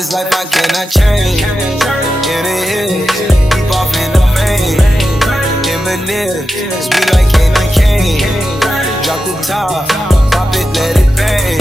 this life I cannot change. In the hills, deep off in the main. Eminem, speed like candy cane. Drop the top, pop it, let it bang.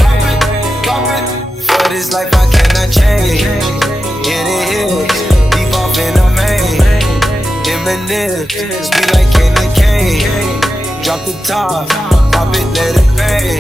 For this life I cannot change. In the hills, deep off in the main. Eminem, speed like candy cane. Drop the top, pop it, let it bang.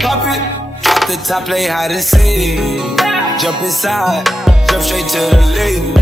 Pop it, drop the top, play hide and seek. Jump inside, jump straight to the lead.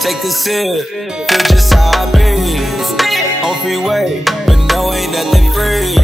Take a sip, feel just how I be. On freeway, but no ain't nothing free.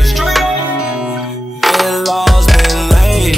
Been lost, been late,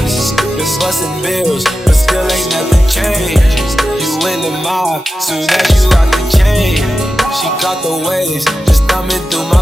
been busting bills, but still ain't nothing changed. You in the mob, soon as you rock the chain. She caught the waves, just thumbing through my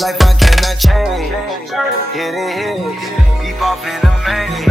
this life I cannot change. Hitting hits, deep off in the main.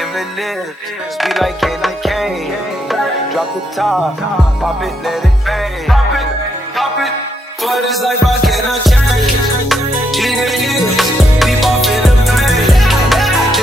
Eminem, speed like candy cane. Drop the top, pop it, let it bang. Pop it, pop it. For this life I cannot change. Hitting hits, deep off in the main.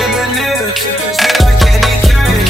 Eminem, speed like candy cane.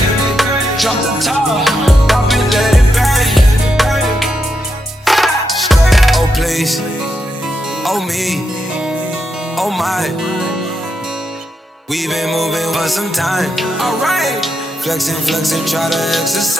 Drop the top, pop it, let it bang. Oh please oh me, oh my. We've been moving for some time, alright. Flexing, flexing, try to exercise.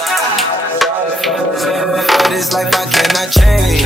But it's life I cannot change.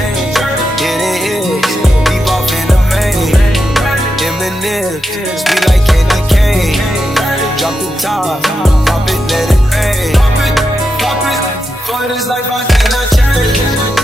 Get in, deep off in the main. Eminem, sweet like candy cane. Drop the top, pop it, let it rain. Pop it, pop it, But this life I cannot change.